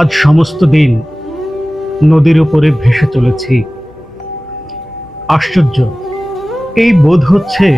আজ সমস্ত দিন নদীর উপরে ভেসে চলেছি। আশ্চর্য, এই বোধ হচ্ছে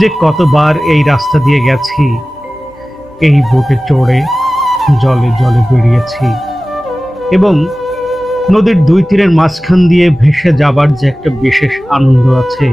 যে কতবার এই রাস্তা দিয়ে গেছি, এই বোটে চড়ে জলে জলে বেরিয়েছি এবং নদীর দুই তীরের মাঝখান দিয়ে ভেসে যাবার যে একটা বিশেষ আনন্দ আছে,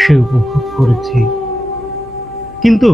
সে উপভোগ করেছি। কিন্তু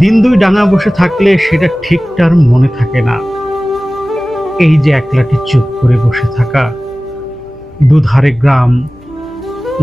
দিন দুই ডাঙা বসে থাকলে সেটা ঠিকঠাক মনে থাকে না। এই যে একলাটি চুপ করে বসে থাকা, দুধারে গ্রাম,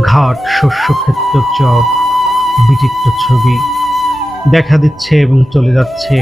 ঘাট শস্যক্ষেত্র চক, বিচিত্র ছবি দেখা দিচ্ছে এবং চলে যাচ্ছে।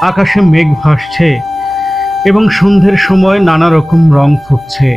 আকাশে মেঘ ভাসছে এবং সন্ধ্যের সময় নানা রকম রং ফুটছে,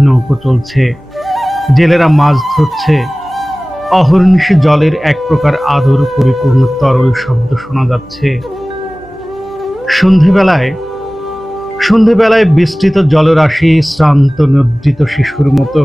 নৌকো চলছে, জেলেরা মাছ ধরছে, অহর্নিশি জলের এক প্রকার আদর পরিপূর্ণ তরল শব্দ শোনা যাচ্ছে। সন্ধেবেলায় সন্ধেবেলায় বিস্তৃত জলরাশি শ্রান্ত নিদ্রিত শিশুর মতো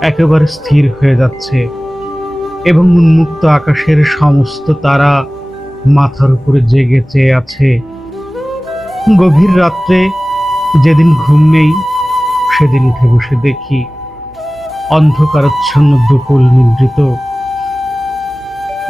একেবারে স্থির হয়ে যাচ্ছে এবং উন্মুক্ত আকাশের সমস্ত তারা মাথার উপরে জেগে চেয়ে আছে। গভীর রাত্রে যেদিন ঘুম নেই, সেদিন উঠে বসে দেখি অন্ধকারচ্ছন্ন দুকুল নিদ্রিত।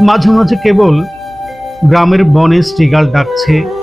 মাঝে মাঝে কেবল গ্রামের বনে স্টিগাল ডাকছে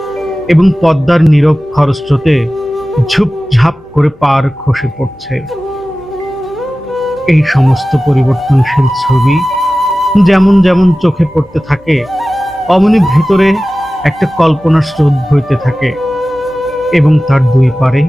এবং পদ্মার নীরব খরস্রোতে ঝুপঝাপ করে পার খসে পড়ছে। এই সমস্ত পরিবর্তনশীল ছবি যেমন যেমন চোখে পড়তে থাকে, অমনি ভেতরে একটা কল্পনার স্রোত বইতে থাকে এবং তার দুই পারে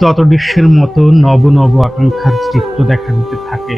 ততদৃশ্যের মতো নব নব আকাঙ্ক্ষার চিত্র দেখা দিতে থাকে।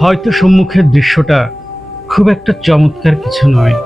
হয়তো সম্মুখের দৃশ্যটা খুব একটা চমৎকার কিছু নয়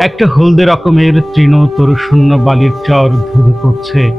একটা হলদে রকমের তৃণ তরুশূন্য বালির চর ধুধু করছে।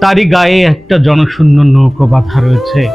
তারই গায়ে একটা জনশূন্য নৌকো বাঁধা রয়েছে।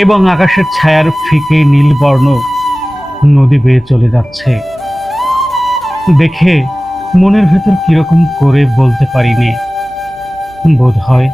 এবং আকাশের ছায়ার ফিকে নীল বর্ণ নদী বেয়ে চলে যাচ্ছে। দেখে মনের ভেতর কীরকম করে বলতে পারিনি। বোধ হয়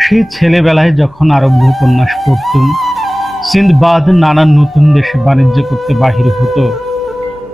সেই ছেলেবেলায় যখন আরব্য উপন্যাস পড়তুম সিন্ধবাদ নানান নতুন দেশে বাণিজ্য করতে বাহির হতো।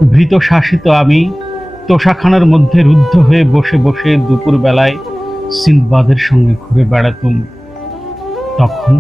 ভীত শাসিত আমি তোষাখানার মধ্যে রুদ্ধ হয়ে বসে বসে দুপুর বেলায় সিন্ধবাদের সঙ্গে ঘুরে বেড়াতুম। তখন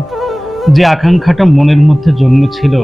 যে আকাঙ্ক্ষাটা মনের মধ্যে জন্মেছিল,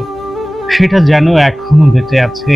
সেটা যেন এখনও বেঁচে আছে।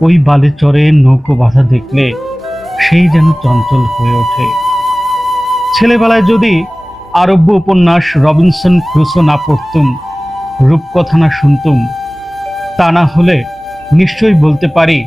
ওই বালে চরে নৌকো বাঁধা দেখলে সেই যেন চঞ্চল হয়ে ওঠে। ছেলেবেলায় যদি আরব্য উপন্যাস রবিনসন ক্রুসো না পড়তুম, রূপকথা না শুনতুম, তা না হলে নিশ্চয়ই বলতে পারি,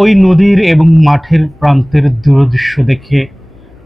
ওই নদীর এবং মাঠের প্রান্তের দূরদৃশ্য দেখে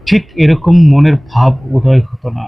ঠিক এরকম মনের ভাব উদয় হতো না।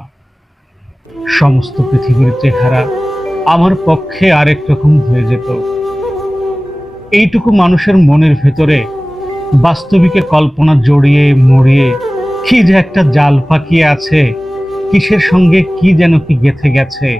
সমস্ত পৃথিবীর চেহারা আমার পক্ষে আরেক রকম হয়ে যেত। এইটুকু মানুষের মনের ভেতরে বাস্তবিকে কল্পনা জড়িয়ে মরিয়ে কি যে একটা জাল পাকিয়ে আছে, কিসের সঙ্গে কি যেন কি গেথে গেছে,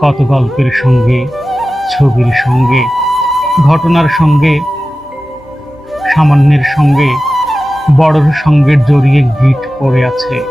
কত গল্পের সঙ্গে, ছবির সঙ্গে ঘটনার সঙ্গে, সামান্যের সঙ্গে, বড়র সঙ্গে জড়িয়ে গিট পড়ে আছে।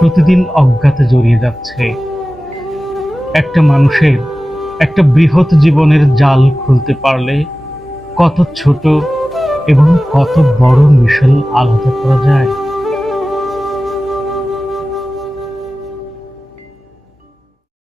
প্রতিদিন অজ্ঞাতে জড়িয়ে যাচ্ছে। একটা মানুষের, একটা বৃহৎ জীবনের জাল খুলতে পারলে কত ছোট এবং কত বড় মিশন আলাদা করা যায়?